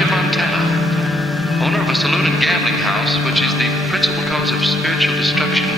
Montana. Owner of a saloon and gambling house, which is the principal cause of spiritual destruction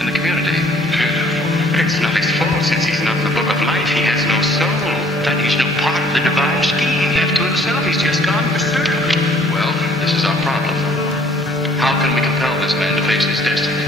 in the community. It's not his fault since he's not in the book of life. He has no soul. That he's no part of the divine scheme. Left to himself, he's just gone berserk. Well, this is our problem. How can we compel this man to face his destiny?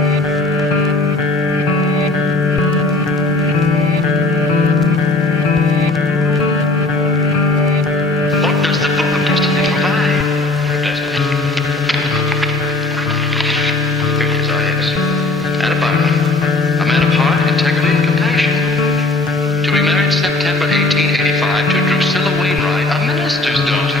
September 1885 to Drusilla Wainwright, a minister's daughter.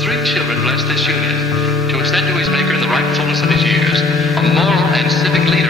Three children blessed this union to extend to his maker in the rightfulness of his years, a moral and civic leader.